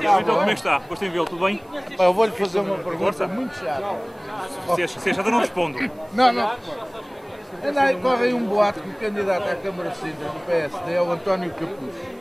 Então, como é que está? Gostei de vê-lo, tudo bem? Eu vou-lhe fazer uma pergunta Força. muito chata. Se é, se é chata, não respondo. Não, não. Anda aí, corre aí um boato que o candidato à Câmara de Sintra do PSD é o António Capucho.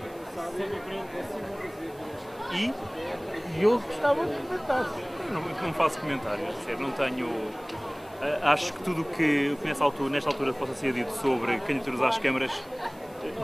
E E eu gostava de comentar. não, não faço comentário, é sério, não tenho. ah, Acho que tudo o que, que nessa altura, nesta altura possa ser dito sobre candidaturas às câmaras,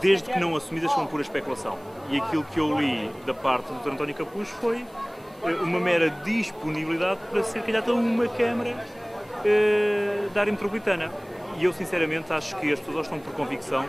desde que não assumidas, são pura especulação. E aquilo que eu li da parte do Dr. António Capucho foi eh, uma mera disponibilidade para ser candidato a uma Câmara eh, da área metropolitana. E eu, sinceramente, acho que as pessoas estão por convicção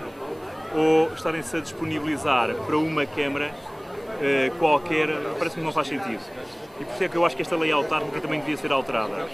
ou estarem-se a disponibilizar para uma Câmara eh, qualquer, parece-me que não faz sentido. E por isso é que eu acho que esta lei autárquica também devia ser alterada.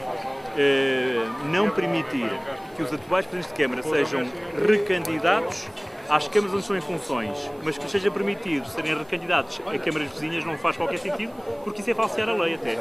Eh, não permitir que os atuais presidentes de Câmara sejam recandidatos às câmaras onde estão em funções, mas que seja permitido serem recandidatos a câmaras vizinhas não faz qualquer sentido, porque isso é falsear a lei até.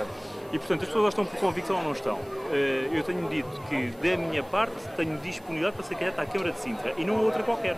E portanto as pessoas estão por convicção ou não estão. Eh, Eu tenho dito que, da minha parte, tenho disponibilidade para ser candidato à Câmara de Sintra e não a outra qualquer.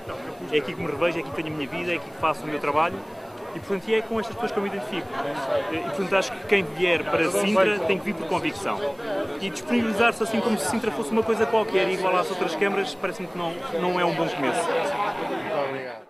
É aqui que me revejo, é aqui que tenho a minha vida, é aqui que faço o meu trabalho e portanto é com estas pessoas que eu me identifico. E portanto acho que quem vier para Sintra tem que vir por convicção. E disponibilizar-se assim como se Sintra fosse uma coisa qualquer e igual às outras câmaras, parece-me que não, não é um bom começo. Muito obrigado.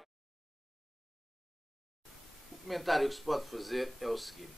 O comentário que se pode fazer é o seguinte.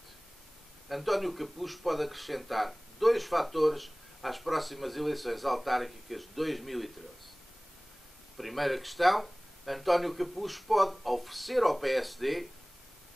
António Capucho pode acrescentar dois fatores às próximas eleições autárquicas de 2013. Primeira questão, António Capucho pode oferecer ao PSD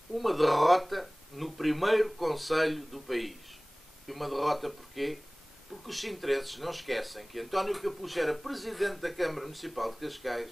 uma derrota no primeiro Conselho do país. E uma derrota porquê? Porque os interesses não esquecem que António Capucho era presidente da Câmara Municipal de Cascais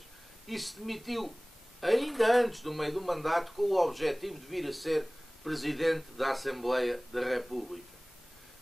e se demitiu ainda antes do meio do mandato com o objetivo de vir a ser presidente da Assembleia da República.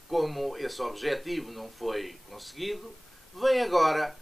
Como esse objetivo não foi conseguido, vem agora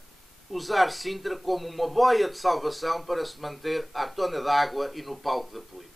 usar Sintra como uma boia de salvação para se manter à tona d'água e no palco da política.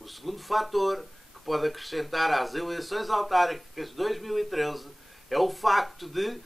O segundo fator que pode acrescentar às eleições autárquicas de 2013 é o facto de,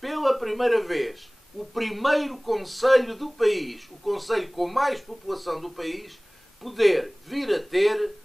pela primeira vez, o primeiro conselho do país, o conselho com mais população do país, poder vir a ter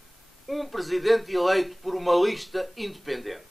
um presidente eleito por uma lista independente.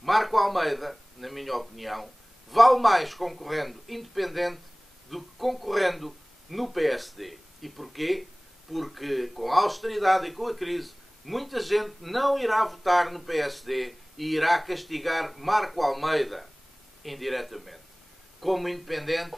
Marco Almeida, na minha opinião, vale mais concorrendo independente do que concorrendo no PSD. E porquê? Porque com a austeridade e com a crise, muita gente não irá votar no PSD e irá castigar Marco Almeida indiretamente. Como independente,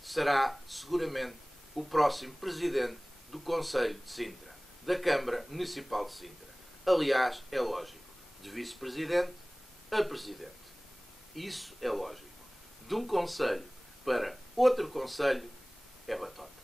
será seguramente o próximo presidente do Conselho de Sintra, da Câmara Municipal de Sintra. Aliás, é lógico, de vice-presidente a presidente. Isso é lógico. De um conselho para outro conselho é batota.